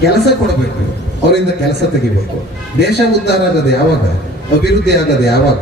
ಕೆಲಸ ಕೊಡಬೇಕು, ಅವರಿಂದ ಕೆಲಸ ತೆಗಿಬೇಕು. ದೇಶ ಉದ್ಧಾರ ಆಗೋದು ಯಾವಾಗ? ಅಭಿವೃದ್ಧಿ ಆಗೋದು ಯಾವಾಗ?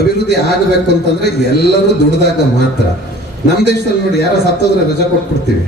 ಅಭಿವೃದ್ಧಿ ಆಗಬೇಕು ಅಂತಂದ್ರೆ ಎಲ್ಲರೂ ದುಡಿದಾಗ ಮಾತ್ರ. ನಮ್ಮ ದೇಶದಲ್ಲಿ ನೋಡಿ, ಯಾರೋ ಸತ್ತೋದ್ರೆ ರಜಾ ಕೊಟ್ಬಿಡ್ತೀವಿ.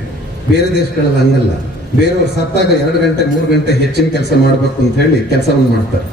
ಬೇರೆ ದೇಶಗಳಲ್ಲಿ ಹಂಗಲ್ಲ. ಬೇರೆಯವ್ರು ಸತ್ತಾಗ ಎರಡು ಗಂಟೆ, ಮೂರು ಗಂಟೆ ಹೆಚ್ಚಿನ ಕೆಲಸ ಮಾಡಬೇಕು ಅಂತ ಹೇಳಿ ಕೆಲಸವನ್ನು ಮಾಡ್ತಾರೆ.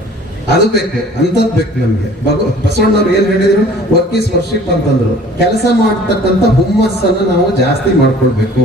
ಅದು ಬೇಕು ಅಂತದ್ ಬೇಕು ನಮ್ಗೆ. ಭಗವ, ಬಸವಣ್ಣವ್ರು ಏನ್ ಹೇಳಿದ್ರು? ವರ್ಕ್ ಈಸ್ ವರ್ಷಿಪ್ ಅಂತಂದ್ರು. ಕೆಲಸ ಮಾಡ್ತಕ್ಕಂಥ ಹುಮ್ಮಸ್ಸನ್ನು ನಾವು ಜಾಸ್ತಿ ಮಾಡ್ಕೊಳ್ಬೇಕು.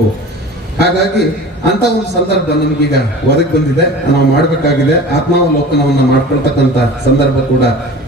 ಹಾಗಾಗಿ ಅಂತ ಒಂದು ಸಂದರ್ಭ ನಮಗೀಗ ಒದಗಿ ಬಂದಿದೆ. ನಾವು ಮಾಡಬೇಕಾಗಿದೆ. ಆತ್ಮಾವಲೋಕನವನ್ನ ಮಾಡ್ಕೊಳ್ತಕ್ಕಂಥ ಸಂದರ್ಭ ಕೂಡ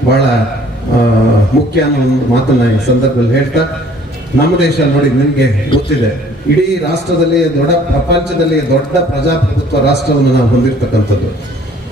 ಬಹಳ ಮುಖ್ಯ ಅನ್ನೋ ಒಂದು ಮಾತನ್ನ ಈ ಸಂದರ್ಭದಲ್ಲಿ ಹೇಳ್ತಾ, ನಮ್ಮ ದೇಶ ನೋಡಿ ನಿಮಗೆ ಗೊತ್ತಿದೆ. ಇಡೀ ರಾಷ್ಟ್ರದಲ್ಲಿ ದೊಡ್ಡ ಪ್ರಪಂಚದಲ್ಲಿ ದೊಡ್ಡ ಪ್ರಜಾಪ್ರಭುತ್ವ ರಾಷ್ಟ್ರವನ್ನು ನಾವು ಹೊಂದಿರತಕ್ಕಂಥದ್ದು.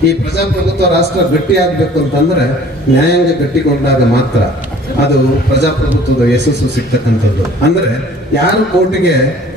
ಈ ಪ್ರಜಾಪ್ರಭುತ್ವ ರಾಷ್ಟ್ರ ಗಟ್ಟಿಯಾಗಬೇಕು ಅಂತಂದ್ರೆ ನ್ಯಾಯಾಂಗ ಗಟ್ಟಿಗೊಂಡಾಗ ಮಾತ್ರ. ಅದು ಪ್ರಜಾಪ್ರಭುತ್ವದ ಯಶಸ್ಸು ಸಿಗ್ತಕ್ಕಂಥದ್ದು. ಅಂದ್ರೆ ಯಾರು ಕೋರ್ಟ್ಗೆ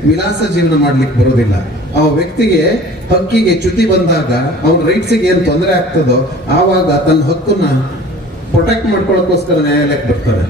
ವಿಲಾಸ ಜೀವನ ಮಾಡ್ಲಿಕ್ಕೆ ಬರೋದಿಲ್ಲ. ಆ ವ್ಯಕ್ತಿಗೆ ಹಕ್ಕಿಗೆ ಚ್ಯುತಿ ಬಂದಾಗ ಅವನ ರೈಟ್ಸಿಗೆ ಏನ್ ತೊಂದರೆ ಆಗ್ತದೋ ಆವಾಗ ತನ್ನ ಹಕ್ಕನ್ನ ಪ್ರೊಟೆಕ್ಟ್ ಮಾಡ್ಕೊಳ್ಳೋಕ್ಕೋಸ್ಕರ ನ್ಯಾಯಾಲಯಕ್ಕೆ ಬರ್ತಾರೆ.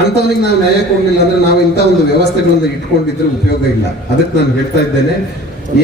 ಅಂಥವ್ರಿಗೆ ನಾವು ನ್ಯಾಯ ಕೊಡ್ಲಿಲ್ಲ ಅಂದ್ರೆ ನಾವು ಇಂಥ ಒಂದು ವ್ಯವಸ್ಥೆಗಳನ್ನ ಇಟ್ಕೊಂಡಿದ್ರೆ ಉಪಯೋಗ ಇಲ್ಲ. ಅದಕ್ಕೆ ನಾನು ಹೇಳ್ತಾ ಇದ್ದೇನೆ,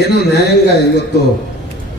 ಏನು ನ್ಯಾಯಾಂಗ ಇವತ್ತು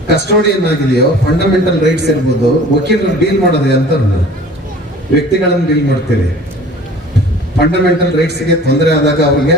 ಕಸ್ಟೋಡಿಯನ್ ಆಗಿದೆಯೋ ಫಂಡಮೆಂಟಲ್ ರೈಟ್ಸ್ ಇರ್ಬೋದು, ವಕೀಲರು ಡೀಲ್ ಮಾಡೋದೇ ಅಂತವ್ರನ್ನ ವ್ಯಕ್ತಿಗಳನ್ನು ಡೀಲ್ ಮಾಡ್ತೇವೆ ಫಂಡಮೆಂಟಲ್ ರೈಟ್ಸ್ಗೆ ತೊಂದರೆ ಆದಾಗ ಅವರಿಗೆ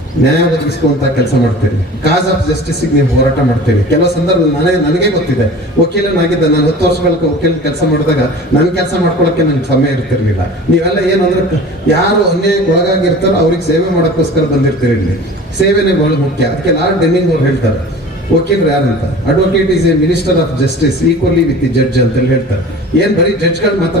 ನ್ಯಾಯ ಒದಗಿಸುವಂತ ಕೆಲಸ ಮಾಡ್ತೇವೆ ಕಾಸ್ ಆಫ್ ಜಸ್ಟಿಸ್ಗೆ ನೀವು ಹೋರಾಟ ಮಾಡ್ತೇವೆ ಕೆಲವು ಸಂದರ್ಭದಲ್ಲಿ ನನಗೆ ನನಗೆ ಗೊತ್ತಿದೆ. ವಕೀಲನಾಗಿದ್ದ ನಾನು ಹತ್ತು ವರ್ಷಗಳ ವಕೀಲ ಕೆಲಸ ಮಾಡಿದಾಗ ನನ್ನ ಕೆಲಸ ಮಾಡ್ಕೊಳಕ್ಕೆ ನನಗೆ ಸಮಯ ಇರ್ತಿರ್ಲಿಲ್ಲ. ನೀವೆಲ್ಲ ಏನಂದ್ರೆ ಯಾರು ಅನ್ಯಾಯಕ್ಕೆ ಒಳಗಾಗಿರ್ತಾರೋ ಅವ್ರಿಗೆ ಸೇವೆ ಮಾಡೋಕ್ಕೋಸ್ಕರ ಬಂದಿರ್ತೀರಿ ಇಲ್ಲಿ. ಸೇವೆನೇ ಬಹಳ ಮುಖ್ಯ. ಅದಕ್ಕೆ ಲಾರ್ಡ್ ಡೆನ್ನಿಂಗ್ ಅವ್ರು ಹೇಳ್ತಾರೆ. ವಕೀಲರು ಯಾರಂತ advocate is a minister of justice equally with the judge ಅಂತ ಹೇಳಿ ಹೇಳ್ತಾರೆ. ಏನ್ ಬರೀ ಜಡ್ಜ್ಗಳು ಮಾತ್ರ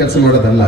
ಕೆಲಸ ಮಾಡೋದಲ್ಲ?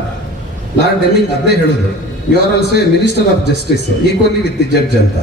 ಲಾರ್ಡ್ ಡೆಲ್ಲಿಂಗ್ ಅದನ್ನೇ ಹೇಳಿದ್ರು you are also a minister of justice equally with the judge ಅಂತ.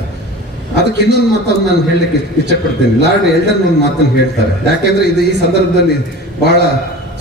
ಅದಕ್ಕೆ ಇನ್ನೊಂದು ಮಾತನ್ನು ನಾನು ಹೇಳಲಿಕ್ಕೆ ಇಚ್ಛಪಡ್ತೀನಿ ಲಾರ್ಡ್ ಎಲ್ಡರ್ ಒಂದು ಮಾತನ್ನು ಹೇಳ್ತಾರೆ. ಯಾಕೆಂದ್ರೆ ಇದು ಈ ಸಂದರ್ಭದಲ್ಲಿ ಬಹಳ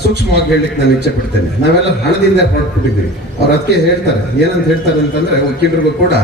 ಸೂಕ್ಷ್ಮವಾಗಿ ಹೇಳಲಿಕ್ಕೆ ನಾನು ಇಚ್ಛೆ ಪಡ್ತೇನೆ ನಾವೆಲ್ಲ ಹಣದಿಂದ ಹೊರಟ್ಬಿಟ್ಟಿದ್ವಿ ಅವ್ರು ಅದಕ್ಕೆ ಹೇಳ್ತಾರೆ. ಏನಂತ ಹೇಳ್ತಾರೆ ಅಂತಂದ್ರೆ ವಕೀಲರಿಗೂ ಕೂಡ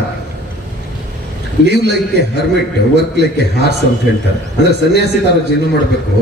live like a hermit work like a horse ಅಂತ ಹೇಳ್ತಾರೆ. ಅಂದ್ರೆ ಸನ್ಯಾಸಿ ತರ ಜೀವನ ಮಾಡಬೇಕು.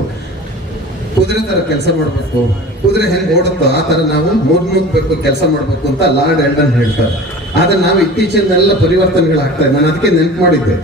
ಕುದುರೆ ತರ ಕೆಲಸ ಮಾಡಬೇಕು. ಕುದುರೆ ಹೆಂಗ್ ಓಡುತ್ತೋ ಆ ತರ ನಾವು ಮುನ್ನುಗ್ಬೇಕು ಕೆಲಸ ಮಾಡಬೇಕು ಅಂತ ಲಾರ್ಡ್ ಎಲ್ಡನ್ ಹೇಳ್ತಾರೆ. ಆದ್ರೆ ನಾವು ಇತ್ತೀಚಿನೆಲ್ಲ ಪರಿವರ್ತನೆಗಳು ಆಗ್ತಾ ನಾನು ಅದಕ್ಕೆ ನೆನಪು ಮಾಡಿದ್ದೆ.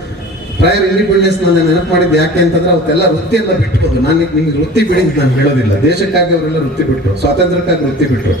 ಪ್ರಯರ್ ಇಂಡಿಪೆಂಡೆನ್ಸ್ ನಾನು ನೆನಪು ಮಾಡಿದ್ದೆ ಯಾಕೆ ಅಂತಂದ್ರೆ ಅವತ್ತೆಲ್ಲ ವೃತ್ತಿ ಎಲ್ಲ ಬಿಟ್ಬೋದು ನಾನು ನಿಮ್ಗೆ ವೃತ್ತಿ ಬಿಡಿ ಅಂತ ನಾನು ಹೇಳೋದಿಲ್ಲ. ದೇಶಕ್ಕಾಗಿ ಅವರೆಲ್ಲ ವೃತ್ತಿ ಬಿಟ್ರು, ಸ್ವಾತಂತ್ರ್ಯಕ್ಕಾಗಿ ವೃತ್ತಿ ಬಿಟ್ಟರು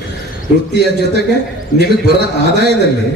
ವೃತ್ತಿಯ ಜೊತೆಗೆ ನಿಮಗೆ ಬರೋ ಆದಾಯದಲ್ಲಿ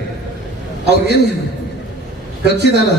ಅವ್ರು ಏನು ಖರ್ಚಿದಾರ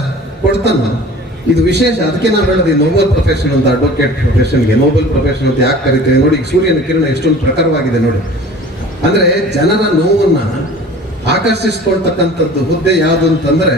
ಕೊಡ್ತಾನ. ಇದು ವಿಶೇಷ, ಅದಕ್ಕೆ ನಾವು ಹೇಳೋದು ನೋಬಲ್ ಪ್ರೊಫೆಷನ್ ಅಂತ ಅಡ್ವೊಕೇಟ್ ಪ್ರೊಫೆಷನ್ಗೆ ನೋಬಲ್ ಪ್ರೊಫೆಷನ್ ಅಂತ ಯಾಕೆ ಕರಿತೀವಿ ನೋಡಿ ಸೂರ್ಯನ ಕಿರಣ ಎಷ್ಟೊಂದು ಪ್ರಕಾರವಾಗಿದೆ ನೋಡಿ. ಅಂದ್ರೆ ಜನರ ನೋವನ್ನ ಆಕರ್ಷಿಸ್ಕೊಳ್ತಕ್ಕಂಥದ್ದು ಹುದ್ದೆ ಯಾವುದು ಅಂತಂದ್ರೆ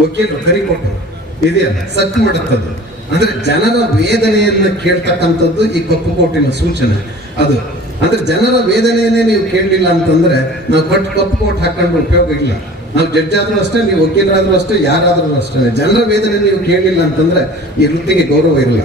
ವಕೀಲರು ಕರಿ ಕೊಟ್ಟರು ಇದೆಯಲ್ಲ ಸಕ್ ಮಾಡುತ್ತದ್ದು. ಅಂದ್ರೆ ಜನರ ವೇದನೆಯನ್ನ ಕೇಳ್ತಕ್ಕಂಥದ್ದು ಈ ಕಪ್ಪು ಕೋಟಿನ ಸೂಚನೆ. ಅದು, ಅಂದ್ರೆ ಜನರ ವೇದನೆಯನ್ನೇ ನೀವು ಕೇಳಲಿಲ್ಲ ಅಂತಂದ್ರೆ ನಾವು ಕಟ್ಟು ಕಪ್ಪು ಕೋಟ್ ಹಾಕೊಂಡು ಉಪಯೋಗ ಇಲ್ಲ. ನಾವು ಜಡ್ಜ್ ಆದ್ರೂ ಅಷ್ಟೇ, ನೀವು ವಕೀಲರಾದ್ರೂ ಅಷ್ಟೇ, ಯಾರಾದ್ರೂ ಅಷ್ಟೇ. ಜನರ ವೇದನೆ ನೀವು ಕೇಳಿಲ್ಲ ಅಂತಂದ್ರೆ ಈ ವೃತ್ತಿಗೆ ಗೌರವ ಇರಲ್ಲ.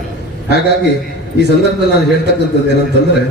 ಹಾಗಾಗಿ ಈ ಸಂದರ್ಭದಲ್ಲಿ ನಾನು ಹೇಳ್ತಕ್ಕಂಥದ್ದು ಏನಂತಂದ್ರೆ,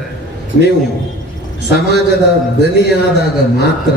ನೀವು ಸಮಾಜದ ದನಿಯಾದಾಗ ಮಾತ್ರ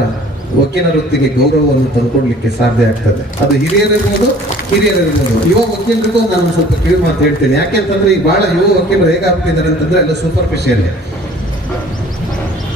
ವಕೀಲ ವೃತ್ತಿಗೆ ಗೌರವವನ್ನು ತಂದುಕೊಡ್ಲಿಕ್ಕೆ ಸಾಧ್ಯ ಆಗ್ತದೆ. ಅದು ಹಿರಿಯರಿರ್ಬೋದು ಹಿರಿಯರಿರ್ಬೋದು. ಯುವ ವಕೀಲರಿಗೂ ನಾನು ಸ್ವಲ್ಪ ಕಿವಿ ಮಾತು ಹೇಳ್ತೀನಿ. ಯಾಕೆಂತಂದ್ರೆ ಈ ಬಹಳ ಯುವ ವಕೀಲರು ಹೇಗಾಗ್ತಿದ್ದಾರೆ ಅಂತಂದ್ರೆ, ಎಲ್ಲ ಸೂಪರ್ಫಿಷಿಯಲ್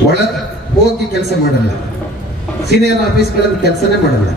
ಒಳ ಹೋಗಿ ಕೆಲಸ ಮಾಡಲ್ಲ. ಸೀನಿಯರ್ ಆಫೀಸ್ಗಳಲ್ಲಿ ಕೆಲಸನೇ ಮಾಡಲ್ಲ.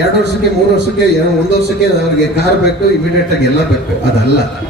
ಎರಡು ವರ್ಷಕ್ಕೆ, ಮೂರು ವರ್ಷಕ್ಕೆ ಒಂದು ವರ್ಷಕ್ಕೆ ಅವರಿಗೆ ಕಾರ್ ಬೇಕು ಇಮಿಡಿಯೇಟ್ ಆಗಿ ಎಲ್ಲ ಬೇಕು. ಅದಲ್ಲ.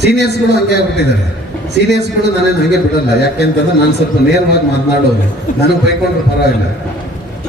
ಸೀನಿಯರ್ಸ್ಗಳು ಹಂಗೆ ಆಗ್ಬಿಟ್ಟಿದ್ದಾರೆ. ಸೀನಿಯರ್ಸ್ಗಳು ನಾನೇನು ಹಂಗೆ ಬಿಡಲ್ಲ. ಯಾಕೆಂತಂದ್ರೆ ನಾನು ಸ್ವಲ್ಪ ನೇರವಾಗಿ ಮಾತನಾಡೋದು. ನನಗೆ ಬೈಕೊಂಡ್ರೆ ಪರವಾಗಿಲ್ಲ.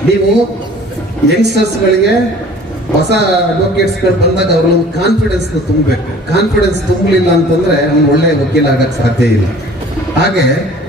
ನೀವು ಯಂಗ್ಸ್ಟರ್ಸ್ಗಳಿಗೆ ಹೊಸ ಅಡ್ವೊಕೇಟ್ಸ್ಗಳು ಬಂದಾಗ ಅವ್ರೊಂದು ಕಾನ್ಫಿಡೆನ್ಸ್ ತುಂಬಬೇಕು. ಕಾನ್ಫಿಡೆನ್ಸ್ ತುಂಬಲಿಲ್ಲ ಅಂತಂದ್ರೆ ಅವ್ನು ಒಳ್ಳೆ ವಕೀಲ ಆಗಕ್ಕೆ ಸಾಧ್ಯ ಇಲ್ಲ. ಹಾಗೆ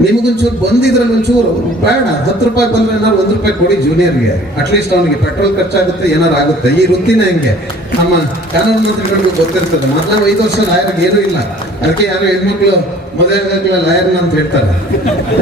ನಿಮಗೊಂಚೂರು ಬಂದಿದ್ರೆ ಒಂಚೂರು ಬೇಡ, ಹತ್ತು ರೂಪಾಯಿ ಬಂದ್ರೆ ಏನಾದ್ರು ಒಂದು ರೂಪಾಯಿ ಕೊಡಿ ಜೂನಿಯರ್ಗೆ ಅಟ್ಲೀಸ್ಟ್ ಅವನಿಗೆ ಪೆಟ್ರೋಲ್ ಖರ್ಚಾಗುತ್ತೆ ಏನಾರು ಆಗುತ್ತೆ. ಈ ವೃತ್ತಿನ ಹೆಂಗೆ? ನಮ್ಮ ಕಾನೂನು ಮಂತ್ರಿಗಳಿಗೂ ಗೊತ್ತಿರ್ತದೆ. ಮೊದಲ ಐದು ವರ್ಷ ಲಾಯರ್ಗೆ ಏನೂ ಇಲ್ಲ. ಅದಕ್ಕೆ ಯಾರು ಹೆಣ್ಮಕ್ಳು ಮದುವೆ ಆಗಲ್ಲ ಲಾಯರ್ನ ಅಂತ ಹೇಳ್ತಾರೆ.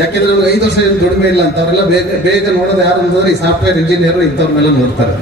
ಯಾಕೆಂದ್ರೆ ನಮ್ಗೆ ಐದು ವರ್ಷ ಏನು ದುಡಿಮೆ ಇಲ್ಲ ಅಂತ. ಬೇಗ ಬೇಗ ನೋಡೋದು ಯಾರು ಅಂತಂದ್ರೆ ಈ ಸಾಫ್ಟ್ವೇರ್ ಇಂಜಿನಿಯರ್ ಇಂಥವ್ರನ್ನೆಲ್ಲ ನೋಡ್ತಾರೆ.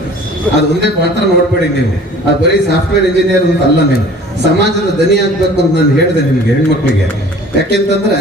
ಅದು ಒಂದೇ ಮಾತ್ರ ನೋಡ್ಬೇಡಿ ನೀವು. ಅದು ಬರೀ ಸಾಫ್ಟ್ವೇರ್ ಇಂಜಿನಿಯರ್ ಅಂತ ಅಲ್ಲ ನೀವು ಸಮಾಜದ ದನಿ ಆಗ್ಬೇಕು ಅಂತ ನಾನು ಹೇಳಿದೆ ನಿಮ್ಗೆ ಹೆಣ್ಮಕ್ಳಿಗೆ. ಯಾಕೆಂತಂದ್ರೆ,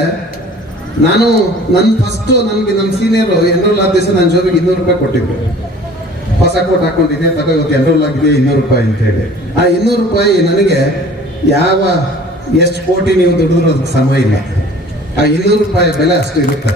ನಾನು ನನ್ನ ಫಸ್ಟ್ ನನ್ಗೆ ನನ್ನ ಸೀನಿಯರ್ ಎನ್ರೋಲ್ ಆದ ದಿವಸ ನನ್ನ ಜೋಬಿಗೆ ಇನ್ನೂರು ರೂಪಾಯಿ ಕೊಟ್ಟಿದ್ರು ಹೊಸ ಕೋಟ್ ಹಾಕೊಂಡಿದ್ದೆ, ತಗೋ ಇವತ್ತು ಎನ್ರೋಲ್ ಆಗಿದೆ, ಇನ್ನೂರು ರೂಪಾಯಿ ಅಂತ ಹೇಳಿ. ಆ ಇನ್ನೂರು ರೂಪಾಯಿ ನನಗೆ ಯಾವ, ಎಷ್ಟು ಕೋಟಿ ನೀವು ದುಡಿದ್ರು ಅದಕ್ಕೆ ಸಮ ಇಲ್ಲ. ಆ ಇನ್ನೂರು ರೂಪಾಯಿ ಬೆಲೆ ಅಷ್ಟು ಇರುತ್ತೆ.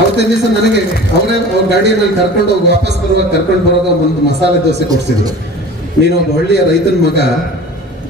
ಅವತ್ತಿನ ದಿವಸ ನನಗೆ ಅವರೇ, ಅವ್ರ ಗಾಡಿಯಲ್ಲಿ ಕರ್ಕೊಂಡು ಹೋಗಿ ವಾಪಸ್ ಬರುವಾಗ ಕರ್ಕೊಂಡು ಬರುವಾಗ ಒಂದು ಮಸಾಲೆ ದೋಸೆ ಕೊಡ್ಸಿದ್ರು. ನೀನು ಒಬ್ಬ ಹಳ್ಳಿಯ ರೈತನ ಮಗ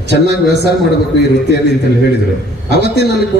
ಚೆನ್ನಾಗಿ ವ್ಯವಸಾಯ ಮಾಡಬೇಕು ಈ ರೀತಿಯಲ್ಲಿ ಅಂತೇಳಿ ಹೇಳಿದ್ರು. ಅವತ್ತಿನ ನನಗೆ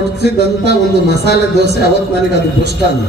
ಒಂದು ಮಸಾಲೆ ದೋಸೆ ಅವತ್ತು ನನಗೆ ಅದು ದುಷ್ಟ ಅನ್ನ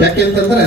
ಯಾಕೆಂತಂದ್ರೆ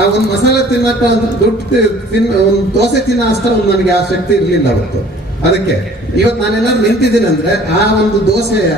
ಆ ಒಂದು ಮಸಾಲೆ ತಿನ್ನಕ್ಕ ಒಂದು ದುಡ್ಡು ತಿನ್ ತಿನ್ನ ಒಂದು ದೋಸೆ ತಿನ್ನೋ ಅಷ್ಟ ಒಂದು ನನಗೆ ಆ ಶಕ್ತಿ ಇರಲಿಲ್ಲ ಅವತ್ತು. ಅದಕ್ಕೆ ಇವತ್ತು ನಾನೇನಾದ್ರು ನಿಂತಿದ್ದೀನಿ ಅಂದ್ರೆ, ಆ ಒಂದು ದೋಸೆಯ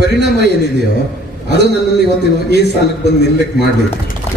ಪರಿಣಾಮ ಏನಿದೆಯೋ, ಅದು ನನ್ನನ್ನು ಇವತ್ತಿನ ಈ ಸ್ಥಾನಕ್ಕೆ ಬಂದು ನಿಲ್ಲಕ್ಕೆ ಮಾಡಲಿ.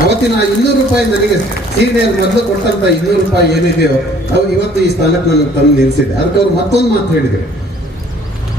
ಅವತ್ತಿನ ಆ ಇನ್ನೂರು ರೂಪಾಯಿ ನನಗೆ ಸೀನಿಯರ್ ಮೊದಲು ಕೊಟ್ಟಂತ ಇನ್ನೂರು ರೂಪಾಯಿ ಏನಿದೆಯೋ, ಅವು ಇವತ್ತು ಈ ಸ್ಥಾನಕ್ಕೆ ನನಗೆ ತಂದು ನಿಲ್ಲಿಸಿದೆ ಅದಕ್ಕೆ ಅವ್ರು ಮತ್ತೊಂದು ಮಾತು ಹೇಳಿದರು.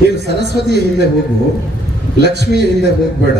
ನೀನು ಸರಸ್ವತಿಯ ಹಿಂದೆ ಹೋಗು, ಲಕ್ಷ್ಮಿಯ ಹಿಂದೆ ಹೋಗ್ಬೇಡ.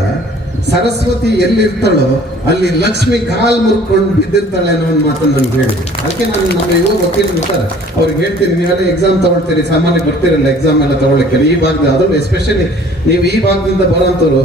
ಸರಸ್ವತಿ ಎಲ್ಲಿರ್ತಾಳೋ, ಅಲ್ಲಿ ಲಕ್ಷ್ಮಿ ಕಾಲ್ ಮುರ್ಕೊಂಡು ಬಿದ್ದಿರ್ತಾಳೆ ಅನ್ನೋ ಒಂದು ಮಾತನ್ನು ನನ್ಗೆ ಹೇಳಿ. ಅದಕ್ಕೆ ನಾನು ನಮ್ಮ ಯುವ ವಕೀಲರು ಇರ್ತಾರೆ ಅವ್ರಿಗೆ ಹೇಳ್ತೀನಿ, ನೀವೆಲ್ಲ ಎಕ್ಸಾಮ್ ತಗೊಳ್ತೀರಿ ಸಾಮಾನ್ಯ ಬರ್ತಿರಲ್ಲ ಎಕ್ಸಾಮ್ ಎಲ್ಲ ತಗೊಳ್ಳಕ್ಕೆ. ಈ ಭಾಗದ ಅದು ಎಸ್ಪೆಷಲಿ ನೀವು ಈ ಭಾಗದಿಂದ ಬರೋಂಥವ್ರು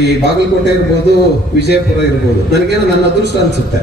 ಈ ಬಾಗಲಕೋಟೆ ಇರ್ಬೋದು, ವಿಜಯಪುರ ಇರ್ಬೋದು, ನನಗೇನು ನನ್ನ ಅದೃಷ್ಟ ಅನ್ಸುತ್ತೆ.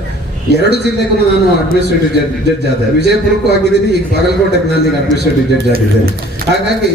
ಎರಡು ಜಿಲ್ಲೆಗೂ ನಾನು ಅಡ್ಮಿನಿಸ್ಟ್ರೇಟಿವ್ ಜಡ್ಜ್ ಜಡ್ಜ್ ಆದ. ವಿಜಯಪುರಕ್ಕೂ ಆಗಿದ್ದೀನಿ, ಈಗ ಬಾಗಲಕೋಟೆಗೆ ನಾನು ಈಗ ಅಡ್ಮಿನಿಸ್ಟ್ರೇಟಿವ್ ಜಡ್ಜ್ ಆಗಿದ್ದೇನೆ. ಹಾಗಾಗಿ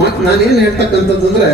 ಮತ್ತೆ ನಾನೇನು ಹೇಳ್ತಕ್ಕಂಥದ್ದು ಅಂದ್ರೆ,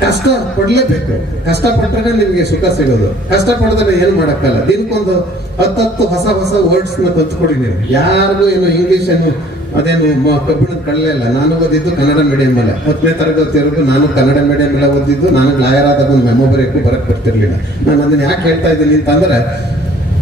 ಕಷ್ಟ ಪಡಲೇಬೇಕು. ಕಷ್ಟ ಪಟ್ಟರೆ ನಿಮಗೆ ಸುಖ ಸಿಗೋದು. ಕಷ್ಟ ಪಡೆದ್ರೆ ಏನು ಮಾಡಕ್ಕಲ್ಲ. ದಿನಕ್ಕೊಂದು ಹತ್ತತ್ತು ಹೊಸ ಹೊಸ ವರ್ಡ್ಸ್ನ ಕಲ್ತ್ಕೊಡಿ ನೀವು. ಯಾರಿಗೂ ಏನು ಇಂಗ್ಲೀಷ್ ಏನು, ಅದೇನು ಕಬ್ಬಿಣದ ಕಡಲೆ ಇಲ್ಲ. ನಾನು ಓದಿದ್ದು ಕನ್ನಡ ಮೀಡಿಯಂ ಮೇಲೆ ಹತ್ತನೇ ತರಗತಿವರೆಗೂ ನಾನು ಕನ್ನಡ ಮೀಡಿಯಂ ಮೇಲೆ ಓದಿದ್ದು. ನಾನು ಲಾಯರ್ ಆದ ಒಂದು ಮೆಮೊ ಬರಕ್ಕೆ ಬರಕ್ ಬರ್ತಿರ್ಲಿಲ್ಲ. ನಾನು ಅದನ್ನ ಯಾಕೆ ಹೇಳ್ತಾ ಇದ್ದೀನಿ ಅಂತಂದ್ರೆ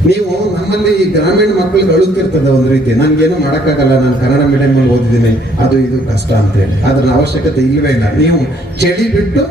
ನೀವು ನಮ್ಮಲ್ಲಿ ಈ ಗ್ರಾಮೀಣ ಮಕ್ಕಳಿಗೆ ಅಳುತ್ತಿರ್ತದೆ ಒಂದು ರೀತಿ. ನನ್ಗೇನು ಮಾಡೋಕ್ಕಾಗಲ್ಲ, ನಾನು ಕನ್ನಡ ಮೀಡಿಯಂ ಅಲ್ಲಿ ಓದಿದ್ದೀನಿ, ಅದು ಇದು ಕಷ್ಟ ಅಂತೇಳಿ. ಅದ್ರ ಅವಶ್ಯಕತೆ ಇಲ್ವೇ ಇಲ್ಲ. ನೀವು ಚಳಿ ಬಿಟ್ಟು,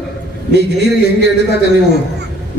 ಈಗ ನೀರಿಗೆ ಹೆಂಗೆ ಹೇಳಿದಾಗ ನೀವು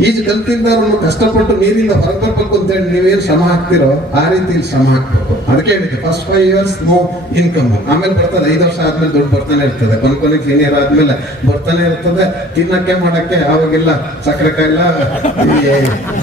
ಈಜು ಕಲ್ತಿದ್ದವ್ರನ್ನು ಕಷ್ಟಪಟ್ಟು ನೀರಿಂದ ಹೊರಗೆ ಬರ್ಬೇಕು ಅಂತೇಳಿ ನೀವೇನು ಶ್ರಮ ಹಾಕ್ತಿರೋ ಆ ರೀತಿ ಶ್ರಮ ಹಾಕ್ಬೇಕು. ಅದಕ್ಕೆ ಹೇಳಿದ್ದೆ first five years no income ಆಮೇಲೆ ಬರ್ತದೆ, ಐದು ವರ್ಷ ಆದ್ಮೇಲೆ ದುಡ್ಡು ಬರ್ತಾನೆ ಇರ್ತದೆ. ಕೊನೆ ಕೊನೆ ಸೀನಿಯರ್ ಆದ್ಮೇಲೆ ಬರ್ತಾನೆ ಇರ್ತದೆ. ತಿನ್ನಕ್ಕೆ, ಮಾಡಕ್ಕೆ ಅವಾಗೆಲ್ಲ ಸಕ್ಕರೆ ಕಾಯಿಲ್ಲ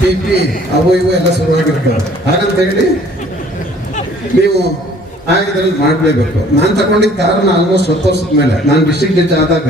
ಬಿ ಪಿ ಅವು ಇವು ಎಲ್ಲ ಶುರುವಾಗಿರ್ತವೆ. ಹಾಗಂತ ಹೇಳಿ ನೀವು ಆ ಇದ್ರಲ್ಲಿ ಮಾಡ್ಲೇಬೇಕು. ನಾನು ತಗೊಂಡಿದ್ದ ಕಾರಣ ಆಲ್ಮೋಸ್ಟ್ ಹತ್ತು ವರ್ಷದ ಮೇಲೆ, ನಾನು ಡಿಸ್ಟ್ರಿಕ್ಟ್ ಜಡ್ಜ್ ಆದಾಗ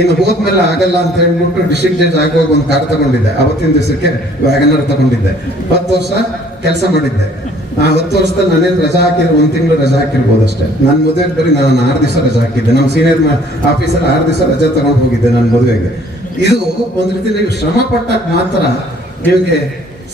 ಇನ್ನು ಹೋದ್ಮೇಲೆ ಆಗಲ್ಲ ಅಂತ ಹೇಳ್ಬಿಟ್ಟು ಡಿಸ್ಟ್ರಿಕ್ಟ್ ಜಡ್ಜ್ ಆಗುವಾಗ ಒಂದು ಕಾರ್ ತಗೊಂಡಿದ್ದೆ. ಅವತ್ತಿನ ದಿವಸಕ್ಕೆ ವ್ಯಾಗನರ್ ತಗೊಂಡಿದ್ದೆ. ಹತ್ತು ವರ್ಷ ಕೆಲಸ ಮಾಡಿದ್ದೆ. ಆ ಹತ್ತು ವರ್ಷದಲ್ಲಿ ನಾನೇನು ರಜಾ ಹಾಕಿರೋ ಒಂದು ತಿಂಗಳು ರಜಾ ಹಾಕಿರ್ಬೋದು ಅಷ್ಟೇ. ನನ್ನ ಮದುವೆಗೆ ಬರೀ ನಾನು ಆರು ದಿವಸ ರಜಾ ಹಾಕಿದ್ದೆ. ನಮ್ಮ ಸೀನಿಯರ್ ಆಫೀಸರ್ ಆರು ದಿವಸ ರಜಾ ತಗೊಂಡು ಹೋಗಿದ್ದೆ ನನ್ನ ಮದುವೆಗೆ. ಇದು ಒಂದು ರೀತಿ ನೀವು ಶ್ರಮ ಪಟ್ಟಾಗ ಮಾತ್ರ ನಿಮಗೆ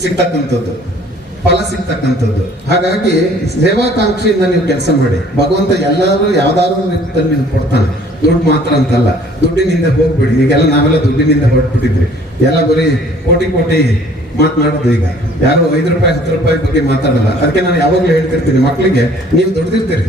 ಸಿಗ್ತಕ್ಕಂಥದ್ದು. ಫಲ ಸಿಗ್ತಕ್ಕಂಥದ್ದು ಹಾಗಾಗಿ ಸೇವಾಕಾಂಕ್ಷೆಯಿಂದ ನೀವು ಕೆಲಸ ಮಾಡಿ. ಭಗವಂತ ಎಲ್ಲರೂ ಯಾವ್ದಾದ್ರು ತಂದು ಕೊಡ್ತಾನೆ. ದುಡ್ಡು ಮಾತ್ರ ಅಂತಲ್ಲ. ದುಡ್ಡಿನಿಂದ ಹೋಗ್ಬಿಡಿ. ಈಗೆಲ್ಲ ನಾವೆಲ್ಲ ದುಡ್ಡಿನಿಂದ ಹೊರಟ್ಬಿಟ್ಟಿದ್ರಿ ಎಲ್ಲ ಬರೀ ಕೋಟಿ ಕೋಟಿ ಮಾತನಾಡೋದು ಈಗ. ಯಾರು ಐದು ರೂಪಾಯಿ, ಹತ್ತು ರೂಪಾಯಿ ಬಗ್ಗೆ ಮಾತಾಡಲ್ಲ. ಅದಕ್ಕೆ ನಾನು ಯಾವಾಗಲೂ ಹೇಳ್ತಿರ್ತೀನಿ ಮಕ್ಕಳಿಗೆ ನೀವು ದುಡ್ದಿರ್ತೀರಿ.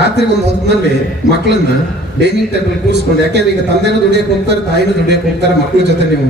ರಾತ್ರಿ ಒಂದು ಹೊತ್ತಿನಲ್ಲಿ ಮಕ್ಕಳನ್ನ ಡೈನಿಂಗ್ ಟೇಬಲ್ ಕೂರಿಸ್ಕೊಂಡು ಯಾಕೆಂದ್ರೆ ಈಗ ತಂದೆನೂ ದುಡಿಯಕ್ಕೆ ಹೋಗ್ತಾರೆ, ತಾಯಿನೂ ದುಡಿಯಕ್ಕೆ ಹೋಗ್ತಾರೆ ಮಕ್ಕಳ ಜೊತೆ ನೀವು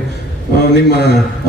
ನಿಮ್ಮ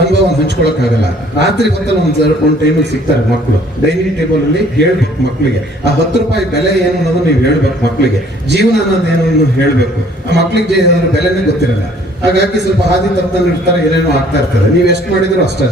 ಅನುಭವ ಹಂಚ್ಕೊಳಕ್ಕಾಗಲ್ಲ. ರಾತ್ರಿ ಹೊತ್ತಲ್ಲಿ ಒಂದು ಒಂದು ಟೈಮಿಗೆ ಸಿಗ್ತಾರೆ ಮಕ್ಕಳು ಡೈನಿಂಗ್ ಟೇಬಲ್ ಅಲ್ಲಿ ಹೇಳ್ಬೇಕು ಮಕ್ಕಳಿಗೆ ಆ ಹತ್ತು ರೂಪಾಯಿ ಬೆಲೆ ಏನು ಅನ್ನೋದು ನೀವು ಹೇಳ್ಬೇಕು ಮಕ್ಕಳಿಗೆ ಜೀವನ ಅನ್ನೋದು ಏನು ಅನ್ನೋದು ಹೇಳ್ಬೇಕು. ಆ ಮಕ್ಕಳಿಗೆ ಬೆಲೆನೇ ಗೊತ್ತಿರಲ್ಲ. ಹಾಗಾಗಿ ಸ್ವಲ್ಪ ಹಾದಿ ತಪ್ಪನ್ನು ಇರ್ತಾರೆ, ಏನೇನೋ ಆಗ್ತಾ ಇರ್ತಾರೆ ನೀವು ಎಷ್ಟು ಮಾಡಿದ್ರು ಅಷ್ಟೇ.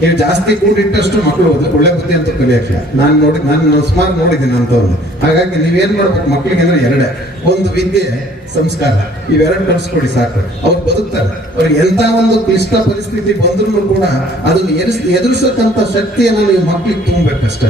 ನೀವು ಜಾಸ್ತಿ ಕೂಡಿಟ್ಟಷ್ಟು ಮಕ್ಕಳು ಒಳ್ಳೆ- ಬುದ್ಧಿ ಅಂತ ಕಲಿಯಕ್ಕೆ. ನಾನು ನೋಡಿ, ನಾನು ಸುಮಾರು ನೋಡಿದ್ದೀನಿ ಅಂತವ್ರು ಹಾಗಾಗಿ ನೀವೇನು ಮಾಡ್ಬೇಕು? ಮಕ್ಕಳಿಗೆ ಅಂದ್ರೆ ಎರಡೇ. ಒಂದು ವಿದ್ಯೆ, ಸಂಸ್ಕಾರ. ಇವೆರಡು ಕಲಿಸ್ಕೊಡಿ ಸಾಕು. ಅವ್ರು ಬದುಕ್ತಾರೆ. ಅವ್ರಿಗೆ ಎಂಥ ಒಂದು ಕ್ಲಿಷ್ಟ ಪರಿಸ್ಥಿತಿ ಬಂದ್ರೂ ಕೂಡ ಅದನ್ನ ಎದುರಿಸ್ ಎದುರಿಸಕ್ಕಂಥ ಶಕ್ತಿಯನ್ನ ನೀವು ಮಕ್ಕಳಿಗೆ ತುಂಬಬೇಕಷ್ಟೇ.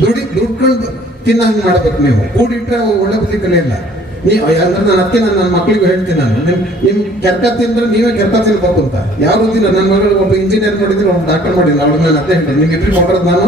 ದುಡಿ, ದುಡ್ಕೊಂಡು ತಿನ್ನಂಗ್ ಮಾಡ್ಬೇಕು ನೀವು. ಕೂಡಿಟ್ರೆ ಅವು ಒಳ್ಳೆ ಬುದ್ಧಿ ಕಲಿಯಲ್ಲ. ನೀವು ಅಂದ್ರೆ ನಾನು ಅದಕ್ಕೆ ನಾನು ನನ್ನ ಮಕ್ಳಿಗೂ ಹೇಳ್ತೀನಿ ನಾನು. ನಿಮ್ ನಿಮ್ ಕೆರ್ಕ ತಿಂದ್ರೆ ನೀವೇ ಕೆರ್ಕ ತಿನ್ಬೇಕು ಅಂತ ಯಾರು ದಿನ ನನ್ನ ಮಗಳು ಒಬ್ಬ ಇಂಜಿನಿಯರ್ ಮಾಡಿದ್ರೆ ಒಬ್ಬ ಡಾಕ್ಟರ್ ಮಾಡಿಲ್ಲ. ಅವ್ಳು ನಾನು ಅದೇ ಹೇಳ್ತೀನಿ. ನಿಮ್ಗೆ ಇಬ್ಬರು ಮಾಡೋದು ನಾನು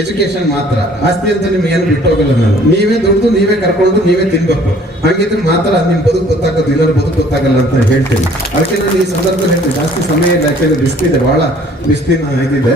ಎಜುಕೇಶನ್ ಮಾತ್ರ. ಆಸ್ತಿ ಅಂತ ನಿಮ್ಗೆ ಏನು ಬಿಟ್ಟೋಗಲ್ಲ ನಾನು. ನೀವೇ ದುಡ್ದು, ನೀವೇ ಕರ್ಕೊಂಡು, ನೀವೇ ತಿನ್ಬೇಕು. ಹಂಗಿದ್ರೆ ಮಾತ್ರ ನಿಮ್ ಬದುಕು ಗೊತ್ತಾಗೋದು, ಇನ್ನೊಂದು ಬದುಕು ಗೊತ್ತಾಗಲ್ಲ ಅಂತ ಹೇಳ್ತೀನಿ. ಅದಕ್ಕೆ ನಾನು ಈ ಸಂದರ್ಭದಲ್ಲಿ ಹೇಳ್ತೀನಿ. ಜಾಸ್ತಿ ಸಮಯ ಇಲ್ಲ, ಯಾಕೆಂದ್ರೆ ಇದೆ ಬಹಳ ಬಿಸ್ತಿನ ಇದಿದೆ.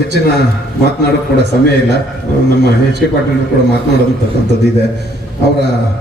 ಹೆಚ್ಚಿನ ಮಾತನಾಡೋಕೆ ಕೂಡ ಸಮಯ ಇಲ್ಲ. ನಮ್ಮ ಹೆಚ್ ಕೆ ಪಾಟೀಲ್ ಕೂಡ ಮಾತನಾಡೋದಂತಕ್ಕಂಥದ್ದು ಇದೆ. ಅವರ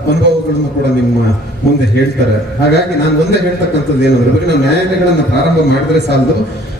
ಅನುಭವಗಳನ್ನು ಕೂಡ ನಿಮ್ಮ ಮುಂದೆ ಹೇಳ್ತಾರೆ. ಹಾಗಾಗಿ ನಾನು ಒಂದೇ ಹೇಳ್ತಕ್ಕಂಥದ್ದು ಏನಂದ್ರೆ ಬರೀ ನಾವು ನ್ಯಾಯಾಲಯಗಳನ್ನ ಪ್ರಾರಂಭ ಮಾಡಿದ್ರೆ ಸಾಲದು.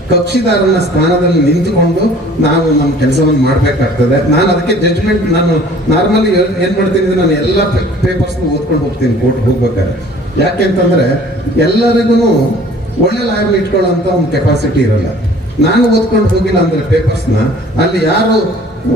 ಕಕ್ಷಿದಾರನ ಸ್ಥಾನದಲ್ಲಿ ನಿಂತುಕೊಂಡು ನಾವು ನಮ್ಮ ಕೆಲಸವನ್ನು ಮಾಡಬೇಕಾಗ್ತದೆ. ನಾನು ಅದಕ್ಕೆ ಜಡ್ಜ್ಮೆಂಟ್ ನಾನು ನಾರ್ಮಲಿ ಏನ್ ಮಾಡ್ತೀನಿ ನಾನು ಎಲ್ಲ ಪೇಪರ್ಸ್ ಓದ್ಕೊಂಡು ಹೋಗ್ತೀನಿ ಕೋರ್ಟ್ ಹೋಗ್ಬೇಕಾದ್ರೆ. ಯಾಕೆ ಅಂತಂದರೆ ಎಲ್ಲರಿಗೂ ಒಳ್ಳೆ ಲಾಯರ್ ಇಟ್ಕೊಳ್ಳೋಂಥ ಒಂದು ಕೆಪಾಸಿಟಿ ಇರಲ್ಲ. ನಾನು ಓದ್ಕೊಂಡು ಹೋಗಿಲ್ಲ ಅಂದರೆ ಪೇಪರ್ಸ್ನ ಅಲ್ಲಿ ಯಾರು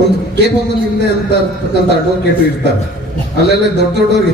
ಒಂದು ಕೇಪಬಲ್ ಇಲ್ಲ ಅಂತ ಇರ್ತಕ್ಕಂಥ ಅಡ್ವೊಕೇಟ್ ಇರ್ತಾರೆ. ಅಲ್ಲೆಲ್ಲ ದೊಡ್ಡ ದೊಡ್ಡವ್ರಿಗೆ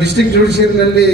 ಡಿಸ್ಟ್ರಿಕ್ಟ್ ಜುಡಿಷಿಯಲ್ನಲ್ಲಿ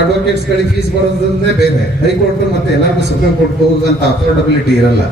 ಅಡ್ವೊಕೇಟ್ಸ್ಗಳಿಗೆ ಫೀಸ್ ಬರೋದಂದ್ರೆ ಬೇರೆ. ಹೈಕೋರ್ಟ್ ಮತ್ತೆ ಎಲ್ಲರಿಗೂ ಸುಪ್ರೀಂ ಕೋರ್ಟ್ ಹೋಗುವಂತ ಅಫೋರ್ಡಬಿಲಿಟಿ ಇರಲ್ಲ.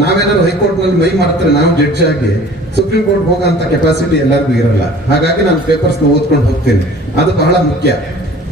ನಾವೇನಾದ್ರು ಹೈಕೋರ್ಟ್ನಲ್ಲಿ ಮೈ ಮಾಡ್ತಾರೆ ನಾವು ಜಡ್ಜ್ ಆಗಿ, ಸುಪ್ರೀಂ ಕೋರ್ಟ್ ಹೋಗೋಂತ ಕೆಪಾಸಿಟಿ ಎಲ್ಲರಿಗೂ ಇರಲ್ಲ. ಹಾಗಾಗಿ ನಾನು ಪೇಪರ್ಸ್ ಓದ್ಕೊಂಡು ಹೋಗ್ತೀನಿ. ಅದು ಬಹಳ ಮುಖ್ಯ.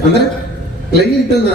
ಅಂದ್ರೆ ಕ್ಲೈಂಟ್ನ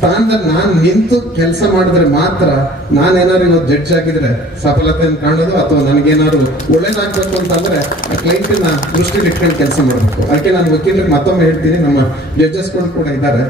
ಸ್ಥಾನದಲ್ಲಿ ನಾನು ನಿಂತು ಕೆಲಸ ಮಾಡಿದ್ರೆ ಮಾತ್ರ ನಾನೇನಾದ್ರು ಇವತ್ತು ಜಡ್ಜ್ ಆಗಿದ್ರೆ ಸಫಲತೆಯನ್ನು ಕಾಣೋದು ಅಥವಾ ನನಗೇನಾದ್ರು ಒಳ್ಳೇದಾಗಬೇಕು ಅಂತಂದ್ರೆ ಆ ಕ್ಲೈಂಟಿನ ದೃಷ್ಟಿ ಇಟ್ಕೊಂಡು ಕೆಲಸ ಮಾಡಬೇಕು. ಅದಕ್ಕೆ ನಾನು ವಕೀಲರಿಗೆ ಮತ್ತೊಮ್ಮೆ ಹೇಳ್ತೀನಿ, ನಮ್ಮ ಜಡ್ಜಸ್ಗಳು ಕೂಡ ಇದ್ದಾರೆ.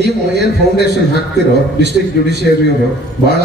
ನೀವು ಏನು ಫೌಂಡೇಶನ್ ಹಾಕ್ತಿರೋ ಡಿಸ್ಟ್ರಿಕ್ಟ್ ಜುಡಿಷಿಯರಿಯವರು ಬಹಳ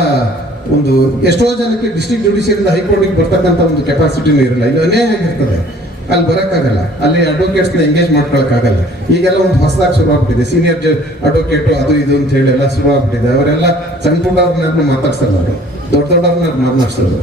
ಒಂದು ಎಷ್ಟೋ ಜನಕ್ಕೆ ಡಿಸ್ಟ್ರಿಕ್ಟ್ ಜುಡಿಷಿಯರಿಂದ ಹೈಕೋರ್ಟಿಗೆ ಬರ್ತಕ್ಕಂಥ ಒಂದು ಕೆಪಾಸಿಟಿನೂ ಇರಲ್ಲ. ಇದು ಅನ್ಯಾಯ ಆಗಿರ್ತದೆ. ಅಲ್ಲಿ ಬರೋಕ್ಕಾಗಲ್ಲ. ಅಲ್ಲಿ ಅಡ್ವೊಕೇಟ್ಸ್ನ ಎಂಗೇಜ್ ಮಾಡ್ಕೊಳಕ್ಕಾಗಲ್ಲ. ಈಗೆಲ್ಲ ಒಂದು ಹೊಸದಾಗಿ ಶುರು ಆಗ್ಬಿಟ್ಟಿದೆ ಸೀನಿಯರ್ ಅಡ್ವೊಕೇಟ್ ಅದು ಇದು ಅಂತ ಹೇಳಿ ಎಲ್ಲ ಶುರು ಆಗ್ಬಿಟ್ಟಿದೆ ಅವರೆಲ್ಲ ಸಣ್ಣ ಪುಟ್ಟವ್ರನ್ನ ಮಾತಾಡ್ಸಲ್ಲ ಅವರು. ದೊಡ್ಡ ದೊಡ್ಡವ್ರನ್ನ ಮಾತನಾಡ್ಸೋದು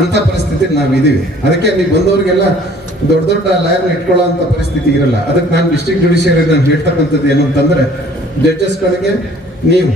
ಅಂತ ಪರಿಸ್ಥಿತಿ ನಾವು ಇದೀವಿ. ಅದಕ್ಕೆ ನೀವು ಬಂದವರಿಗೆಲ್ಲ ದೊಡ್ಡ ದೊಡ್ಡ ಲಾಯರ್ನ ಇಟ್ಕೊಳ್ಳೋ ಅಂತ ಪರಿಸ್ಥಿತಿ ಇರಲ್ಲ. ಅದಕ್ಕೆ ನಾನು ಡಿಸ್ಟ್ರಿಕ್ಟ್ ಜುಡಿಷಿಯರಿ ನಾನು ಹೇಳ್ತಕ್ಕಂಥದ್ದು ಏನು ಅಂತಂದ್ರೆ ಜಡ್ಜಸ್ಗಳಿಗೆ ನೀವು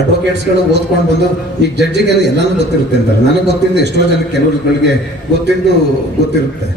ಅಡ್ವೊಕೇಟ್ಸ್ಗಳು ಓದ್ಕೊಂಡು ಬಂದು ಈಗ ಜಡ್ಜಿಗೆಲ್ಲ ಎಲ್ಲಾನು ಗೊತ್ತಿರುತ್ತೆ ಅಂತಾರೆ ನನಗೆ ಗೊತ್ತಿದ್ದು ಎಷ್ಟೋ ಜನ ಕೆಲವರುಗಳಿಗೆ ಗೊತ್ತಿದ್ದು ಗೊತ್ತಿರುತ್ತೆ.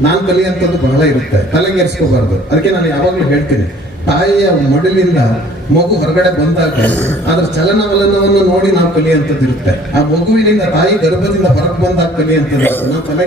ನಾನು ಕಲಿಯಂಥದ್ದು ಬಹಳ ಇರುತ್ತೆ. ತಲೆಗೆರಿಸ್ಕೋಬಾರ್ದು. ಅದಕ್ಕೆ ನಾನು ಯಾವಾಗಲೂ ಹೇಳ್ತೀನಿ ತಾಯಿಯ ಮಡಿಲಿಂದ ಮಗು ಹೊರಗಡೆ ಬಂದಾಗ ಅದರ ಚಲನವಲನವನ್ನು ನೋಡಿ ನಾವು ಕಲಿಯುವಂಥದ್ದು ಇರುತ್ತೆ ಆ ಮಗುವಿನಿಂದ ತಾಯಿ ಗರ್ಭದಿಂದ ಹೊರಗೆ ಬಂದಾಗ ಕಲಿಯುವಂಥದ್ದು ನಾವು ತಲೆ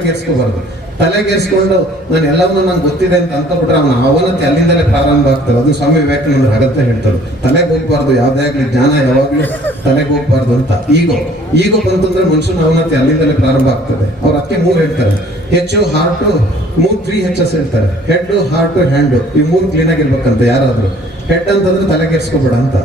ತಲೆಗೆರ್ಸ್ಕೊಂಡು ನಾನು ಎಲ್ಲವನ್ನೂ ನಂಗೆ ಗೊತ್ತಿದೆ ಅಂತ ಅನ್ಕೊಂಡ್ಬಿಟ್ರೆ ಅವನ ಅವನತಿ ಅಲ್ಲಿಂದಲೇ ಪ್ರಾರಂಭ ಆಗ್ತದೆ. ಅದು ಸ್ವಾಮಿ ವಿವೇಕಾನಂದ ಅಗತ್ಯ ಹೇಳ್ತಾರೆ. ತಲೆಗೆ ಹೋಗ್ಬಾರ್ದು, ಯಾವುದೇ ಆಗ್ಲಿ ಜ್ಞಾನ ಯಾವಾಗಲೂ ತಲೆಗೆ ಹೋಗ್ಬಾರ್ದು ಅಂತ. ಈಗೋ ಈಗೋ ಬಂತಂದ್ರೆ ಮನುಷ್ಯನ ಅವನತಿ ಅಲ್ಲಿಂದಲೇ ಪ್ರಾರಂಭ ಆಗ್ತದೆ. ಅವ್ರ ಅದಕ್ಕೆ ಮೂರು ಹೇಳ್ತಾರೆ. ಹೆಚ್ಚು, ಹಾರ್ಟು, ಮೂರ್ ತ್ರೀ ಹೆಚ್ ಹೇಳ್ತಾರೆ. ಹೆಡ್ ಹಾರ್ಟ್, ಹ್ಯಾಂಡ್, ಈ ಮೂರು ಕ್ಲೀನ್ ಆಗಿರ್ಬೇಕಂತ ಯಾರಾದ್ರೂ. ಹೆಡ್ ಅಂತಂದ್ರೆ ತಲೆ ಕೆಡ್ಸ್ಕೊಬೇಡ ಅಂತ.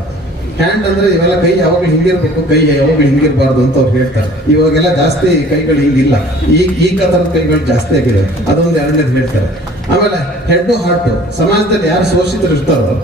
ಹ್ಯಾಂಡ್ ಅಂದ್ರೆ ಇವೆಲ್ಲ ಕೈ ಯಾವಾಗ ಹಿಂಗಿರ್ಬೇಕು, ಕೈ ಯಾವಾಗ ಹಿಂಗಿರ್ಬಾರ್ದು ಅಂತ ಅವ್ರು ಹೇಳ್ತಾರೆ. ಇವಾಗೆಲ್ಲ ಜಾಸ್ತಿ ಕೈಗಳು ಹಿಂಗಿಲ್ಲ. ಈಗ ಈ ತರದ ಕೈಗಳು ಜಾಸ್ತಿ ಆಗಿದೆ ಅದೊಂದು ಎರಡನೇದು ಹೇಳ್ತಾರೆ. ಆಮೇಲೆ ಹೆಡ್ ಹಾರ್ಟ್ ಸಮಾಜದಲ್ಲಿ ಯಾರು ಶೋಷಿತರು ಇರ್ತಾರೋ,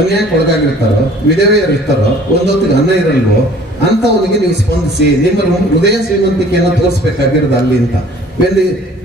ಅನ್ಯಾಯಕ್ಕೆ ಒಳಗಾಗಿರ್ತಾರೋ, ವಿಧವೆಯರು ಇರ್ತಾರೋ, ಒಂದೊತ್ತಿಗೆ ಅನ್ನ ಇರಲ್ವೋ ಅಂತವನಿಗೆ ನೀವು ಸ್ಪಂದಿಸಿ, ನಿಮ್ಮ ಹೃದಯ ಶ್ರೀಮಂತಿಕೆಯನ್ನು ತೋರಿಸ್ಬೇಕಾಗಿರೋದು ಅಲ್ಲಿ ಅಂತ.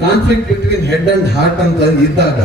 Conflict between head and heart ಅಂತ ಇದ್ದಾಗ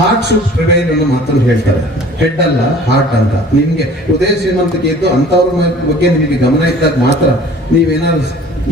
ಹಾರ್ಟ್ ಶುಡ್ ಪ್ರಿವೈಲ್ ಅನ್ನೋ ಮಾತನ್ನು ಹೇಳ್ತಾರೆ. ಹೆಡ್ ಅಲ್ಲ ಹಾರ್ಟ್ ಅಂತ. ನಿಮ್ಗೆ ಉದಯ ಶ್ರೀಮಂತಿಕೆ ಇದ್ದು ಅಂಥವ್ರ ಬಗ್ಗೆ ನಿಮಗೆ ಗಮನ ಇದ್ದಾಗ ಮಾತ್ರ ನೀವೇನಾದ್ರು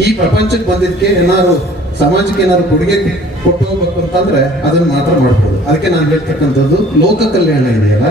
ಈ ಪ್ರಪಂಚಕ್ಕೆ ಬಂದಿದ್ದಕ್ಕೆ ಏನಾದ್ರು ಸಮಾಜಕ್ಕೆ ಏನಾದ್ರು ಕೊಡುಗೆ ಕೊಟ್ಟು ಹೋಗ್ಬೇಕು ಅಂತಂದ್ರೆ ಅದನ್ನ ಮಾತ್ರ ಮಾಡ್ಬೋದು ಅದಕ್ಕೆ ನಾನು ಹೇಳ್ತಕ್ಕಂಥದ್ದು ಲೋಕ ಕಲ್ಯಾಣ ಇದೆಯಲ್ಲ,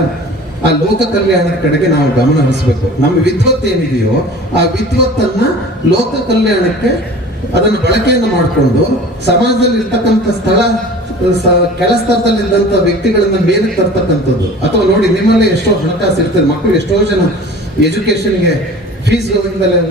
ಆ ಲೋಕ ಕಲ್ಯಾಣದ ಕಡೆಗೆ ನಾವು ಗಮನ ಹರಿಸಬೇಕು. ನಮ್ಮ ವಿದ್ವತ್ ಏನಿದೆಯೋ ಆ ವಿದ್ವತ್ತನ್ನ ಲೋಕ ಕಲ್ಯಾಣಕ್ಕೆ ಅದನ್ನು ಬಳಕೆಯನ್ನು ಮಾಡಿಕೊಂಡು ಸಮಾಜದಲ್ಲಿ ಇರ್ತಕ್ಕಂಥ ಸ್ಥಳ ಸ್ಥಳದಲ್ಲಿ ಇದ್ದಂಥ ವ್ಯಕ್ತಿಗಳನ್ನ ಮೇಲೆ ತರ್ತಕ್ಕಂಥದ್ದು. ಅಥವಾ ನೋಡಿ, ನಿಮ್ಮಲ್ಲೇ ಎಷ್ಟೋ ಹಣಕಾಸು ಇರ್ತದೆ ಮಕ್ಕಳು ಎಷ್ಟೋ ಜನ ಎಜುಕೇಶನ್ಗೆ ಫೀಸ್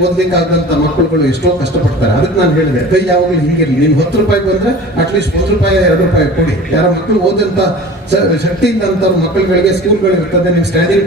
ಓದ್ಲಿಕ್ಕಾಗದಂತ ಮಕ್ಕಳುಗಳು ಎಷ್ಟೋ ಕಷ್ಟಪಡ್ತಾರೆ. ಅದಕ್ಕೆ ನಾನು ಹೇಳಿದೆ ಕೈ ಯಾವಾಗಲೂ ಹಿಂಗಿರಲಿ ನೀವು ಹತ್ತು ರೂಪಾಯಿ ಬಂದ್ರೆ ಅಟ್ಲೀಸ್ಟ್ ಒಂದು ರೂಪಾಯಿ, ಎರಡು ರೂಪಾಯಿ ಕೊಡಿ. ಯಾರೋ ಮಕ್ಕಳು ಓದಂತ ಶಕ್ತಿಯಿಂದ ಶಕ್ತಿ ಇದ್ದಂತ ಮಕ್ಕಳುಗಳಿಗೆ ಸ್ಕೂಲ್ಗಳು ಇರ್ತದೆ ಸ್ಟ್ಯಾಂಡಿಂಗ್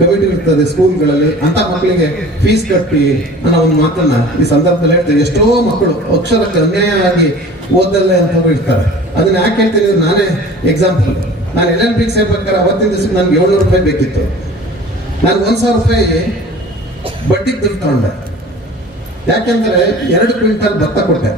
ಕಮಿಟಿ ಇರ್ತದೆ ಸ್ಕೂಲ್ಗಳಲ್ಲಿ, ಅಂತ ಮಕ್ಕಳಿಗೆ ಫೀಸ್ ಕಟ್ಟಿ ಅನ್ನೋ ಒಂದು ಮಾತನ್ನ ಈ ಸಂದರ್ಭದಲ್ಲಿ ಹೇಳ್ತೇವೆ ಎಷ್ಟೋ ಮಕ್ಕಳು ಅಕ್ಷರಕ್ಕೆ ಅನ್ಯಾಯ ಆಗಿ ಓದಲ್ಲೇ ಅಂತವ್ರು ಇರ್ತಾರೆ. ಅದನ್ನ ಯಾಕೆ ಹೇಳ್ತೀನಿ ನಾನೇ ಎಕ್ಸಾಂಪಲ್ ನಾನು ಎಲ್ ಎಲ್ ಬಿಗೆ ಸೇರ್ಬೇಕಾದ್ರೆ ಅವತ್ತಿನ ದಿವಸಕ್ಕೆ ನನ್ಗೆ ಏಳ್ನೂರು ರೂಪಾಯಿ ಬೇಕಿತ್ತು. ನಾನು ಒಂದ್ ಸಾವಿರ ರೂಪಾಯಿ ಬಡ್ಡಿಗೆ ಬಿಲ್ ತಗೊಂಡೆ ಯಾಕೆಂದ್ರೆ ಎರಡು ಕ್ವಿಂಟಲ್ ಭತ್ತ ಕೊಟ್ಟೆ.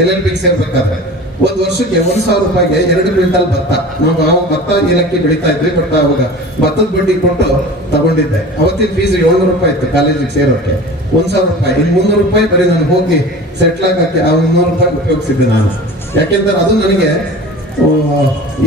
ಎಲ್ ಎಲ್ ಪಿ ಸೇರ್ಬೇಕಾದ್ರೆ? ಒಂದ್ ವರ್ಷಕ್ಕೆ ಒಂದ್ ಸಾವಿರ ರೂಪಾಯಿಗೆ ಎರಡು ಕ್ವಿಂಟಲ್ ಭತ್ತ. ನಾವು ಅವಾಗ ಭತ್ತ ಏಲಕ್ಕಿ ಬೆಳಿತಾ ಇದ್ವಿ ಬಟ್ ಅವಾಗ ಭತ್ತದ ಬಡ್ಡಿ ಕೊಟ್ಟು ತಗೊಂಡಿದ್ದೆ. ಅವತ್ತಿನ ಫೀಸ್ ಏಳ್ನೂರು ರೂಪಾಯಿ ಇತ್ತು ಕಾಲೇಜಿಗೆ ಸೇರೋಕೆ. ಒಂದ್ ಸಾವಿರ ರೂಪಾಯಿ. ಇನ್ನು ಮುನ್ನೂರು ರೂಪಾಯಿ ಬರೀ ನಾನು ಹೋಗಿ ಸೆಟ್ಲ್ ಆಗಕ್ಕೆ ಆ ಮುನ್ನೂರು ರೂಪಾಯಿ ಉಪಯೋಗಿಸಿದ್ದೆ ನಾನು. ಯಾಕೆಂದ್ರೆ ಅದು ನನಗೆ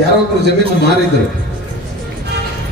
ಯಾರೋ ಒಬ್ರು ಜಮೀನು ಮಾರಿದ್ರು.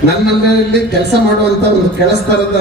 ನನ್ನ ಮನೆಯಲ್ಲಿ ಕೆಲಸ ಮಾಡುವಂತ ಒಂದು ಕೆಳಸ್ತರದ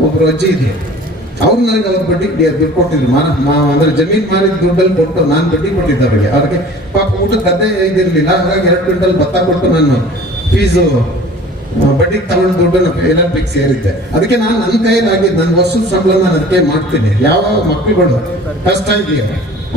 ಒಬ್ರು ಅಜ್ಜಿ ಇದೆ. ಅವ್ರು ನನಗೆ ಅವ್ರ ಬಡ್ಡಿ ದುಡ್ಡು ಕೊಟ್ಟಿದ್ರು. ಮಾ- ಅಂದ್ರೆ ಜಮೀನ್ ಮಾರಿದ ದುಡ್ಡಲ್ಲಿ ಕೊಟ್ಟು ನಾನು ಬಡ್ಡಿ ಕೊಟ್ಟಿದ್ದೆ ಅವ್ರಿಗೆ. ಅವ್ರಿಗೆ ಪಾಪ ಊಟ ಗದ್ದೆ ಇದಿರಲಿಲ್ಲ. ಹಾಗಾಗಿ ಎರಡು ಕ್ವಿಂಟಲ್ ಭತ್ತ ಕೊಟ್ಟು ನಾನು ಫೀಸು ಬಡ್ಡಿಗೆ ತಗೊಂಡು ದುಡ್ಡನ್ನು ಬಿಗ್ ಸೇರಿದ್ದೆ. ಅದಕ್ಕೆ ನಾನು ನನ್ನ ಕೈಯಲ್ಲಾಗಿ ನನ್ನ ವರ್ಷದ ಸಂಬಳ ನಾನು ಅದಕ್ಕೆ ಮಾಡ್ತೀನಿ. ಯಾವ ಮಕ್ಕಳುಗಳು ಕಷ್ಟ ಇದೆಯಾ?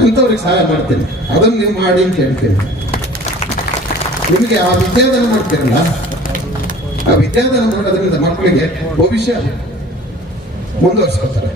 ಅಂತವ್ರಿಗೆ ಸಹಾಯ ಮಾಡ್ತೀನಿ. ಅದನ್ನು ನೀವು ಮಾಡಿ ಅಂತ ಹೇಳ್ತೀನಿ. ನಿಮಗೆ ಆ ವಿದ್ಯಾದಾನ ಮಾಡ್ತೀರಲ್ಲ ಆ ವಿದ್ಯಾದಾನ ಮಾಡೋದ್ರಿಂದ ಮಕ್ಕಳಿಗೆ ಭವಿಷ್ಯ ಮುಂದುವರ್ಸ್ಕೊತಾರೆ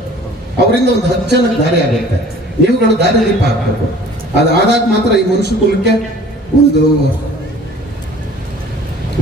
ಅವರಿಂದ ಒಂದು ಹತ್ತು ಜನಕ್ಕೆ ದಾರಿ ಆಗುತ್ತೆ ನೀವುಗಳು ದಾರಿ ದೀಪ ಹಾಕ್ಬೇಕು ಅದಾದಾಗ ಮಾತ್ರ ಈ ಮನುಷ್ಯ ಕುಲಕ್ಕೆ ಒಂದು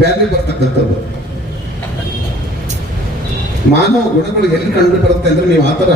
ವ್ಯಾಲ್ಯೂ ಬರ್ತಕ್ಕಂಥದ್ದು. ಮಾನವ ಗುಣಗಳು ಎಲ್ಲಿ ಕಂಡು ಬರುತ್ತೆ ಅಂದ್ರೆ ನೀವು ಆತರ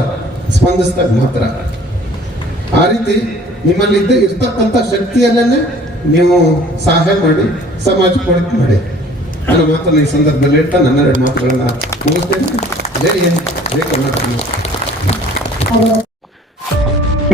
ಸ್ಪಂದಿಸಿದಾಗ ಮಾತ್ರ. ಆ ರೀತಿ ನಿಮ್ಮಲ್ಲಿ ಇದ್ದ ಇರ್ತಕ್ಕಂಥ ಶಕ್ತಿಯಲ್ಲೇ ನೀವು ಸಹಾಯ ಮಾಡಿ ಸಮಾಜ ಕೊಡಕ್ಕೆ ಮಾಡಿ. ನನ್ನ ಮಾತನ್ನು ಈ ಸಂದರ್ಭದಲ್ಲಿ ಇಟ್ಟ ನನ್ನ ಎರಡು ಮಾತುಗಳನ್ನ ಮುಗಿಸ್ತೇನೆ.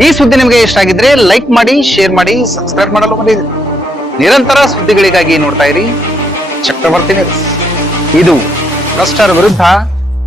ಈ ಸುದ್ದಿ ನಿಮಗೆ ಇಷ್ಟ ಆಗಿದ್ರೆ ಲೈಕ್ ಮಾಡಿ, ಶೇರ್ ಮಾಡಿ, ಸಬ್ಸ್ಕ್ರೈಬ್ ಮಾಡಲು ಮರೆಯದಿರಿ ನಿರಂತರ ಸುದ್ದಿಗಳಿಗಾಗಿ ನೋಡ್ತಾ ಇರಿ. ಚಕ್ರವರ್ತಿ ಇದು ಭ್ರಷ್ಟರ ವಿರುದ್ಧ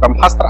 ಬ್ರಹ್ಮಾಸ್ತ್ರ.